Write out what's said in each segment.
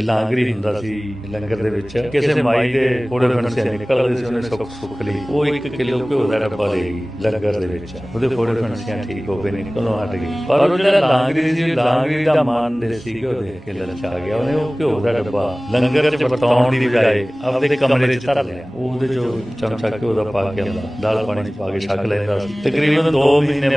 ਲਾਂਗਰੀ ਹੁੰਦਾ ਸੀ ਲੰਗਰ ਦੇ ਵਿੱਚ। ਕਿਸੇ ਮਾਈ ਦੇ ਕੋੜੇ ਫਣਸੇ ਨਿਕਲਦੇ ਸੀ ਉਹਨੇ ਸੁੱਖ ਸੁੱਖ ਲਈ। ਉਹ ਇੱਕ ਕਿਲੋ ਘਿਓ ਦਾ ਡੱਬਾ ਲੈ ਗਈ ਲੰਗਰ ਦੇ ਵਿੱਚ। ਉਹਦੇ ਕੋੜੇ ਫਣਸਿਆਂ ਠੀਕ ਹੋ ਗਏ ਨਿਕਲਣੋਂ ਹਟ ਗਈ ਪਰ ਉਹ ਜਿਹੜਾ ਲਾਂਗਰੀ ਸੀ ਲਾਂਗਰੀ ਦਾ ਮਾਨ ਦੇ ਸੀ ਘਿਓ ਦੇ ਕੇ ਲਲਚਾ ਗਿਆ। ਉਹਨੇ ਉਹ ਘਿਓ ਦਾ ਡੱਬਾ ਲੰਗਰ 'ਚ ਵਰਤਾਉਣ ਦੀ ਬਜਾਏ ਆਪਦੇ ਕਮਰੇ 'ਚ ਧਰ ਲਿਆ। ਉਹਦੇ 'ਚੋਂ ਚਮਚਾ ਘਿਓ ਦਾ ਪਾ ਕੇ ਆਉਂਦਾ। ਦਾਲ ਪਾਣੀ 'ਚ ਪਾ ਕੇ ਛਕ ਲੈਂਦਾ ਸੀ। ਤਕਰੀਬਨ 2 ਮਹੀਨੇ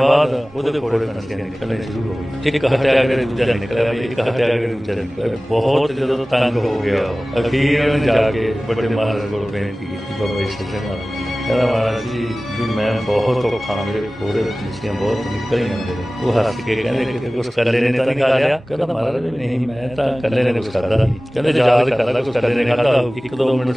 ਬਾਅਦ ਉਹਦੇ ਕੋੜੇ ਫਣਸਿਆਂ ਨਿਕਲਣੇ ਸ਼ੁਰੂ ਹੋ ਗਏ। ਇੱਕ ਹਟਿਆ ਅਗਰ ਦੂਜਾ ਨਿਕਲਿਆ ਇੱਕ ਹਟਿਆ ਅਗਰ ਦੂਜਾ ਨਿਕਲਿਆ। ਬਹੁਤ ਜਦੋਂ ਤੰਗ ਹੋ ਗਿਆ, ਅਖੀਰ ਉਹਨੇ ਜਾ ਕੇ ਵੱਡੇ ਮਹਾਰਾਜ ਕੋਲ ਬੇਨਤੀ ਕੀਤੀ, ਬਾਬਾ ਜੀ ਸੱਚੇ ਮਹਾਰਾਜ ਕਹਿੰਦਾ, ਮਹਾਰਾਜ ਜੀ, ਵੀ ਮੈਂ ਬਹੁਤ ਔਖਾ ਮੇਰੇ ਕੋੜੇ ਫਣਸੀਆਂ ਬਹੁਤ ਨਿਕਲ ਹੀ ਜਾਂਦੇ ਨੇ। ਉਹ ਹੱਸ ਕੇ ਕਹਿੰਦੇ ਕਿ ਕੁਛ ਕੱਲੇ ਨੇ ਤਾਂ ਨਹੀਂ ਖਾ ਲਿਆ ਕਹਿੰਦਾ, ਮਹਾਰਾਜ ਵੀ ਨਹੀਂ, ਮੈਂ ਤਾਂ ਕੱਲੇ ਨੇ ਕੁਛ ਖਾਦਾ ਨਹੀਂ। ਕਹਿੰਦੇ, ਯਾਦ ਕਰ ਲੈ ਕੱਲੇ ਨੇ ਖਾਦਾ ਇੱਕ ਦੋ ਮਿੰਟ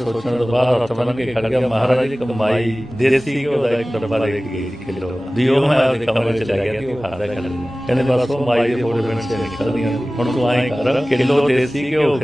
ਸੋਚਣ ਤੋਂ ਬਾਅਦ ਹੱਥ ਬੰਨ ਕੇ ਖੜ ਗਿਆ, ਮਹਾਰਾਜ ਦੀ ਕਮਾਈ ਦੇਸੀ ਘਿਓ ਦਾ ਇੱਕ ਡੱਬਾ ਲੈ ਕੇ ਗਈ ਕਿਲੋ ਦੀ ਉਹ ਮੈਂ ਆਪਦੇ ਕਮਰੇ ਚ ਲੈ ਗਿਆ ਤੇ ਉਹ ਖਾਦਾ ਕੱਲੇ ਕਹਿੰਦੇ, ਬਸ, ਉਹ ਮਾਈ ਦੇ ਫੋੜੇ ਪਿੰਡ ਸੇ ਨਿਕਲਦੀਆਂ ਸੀ। ਹੁਣ ਤੂੰ ਐਂ ਕਰ ਕਿਲੋ ਦੇਸੀ ਘਿਓ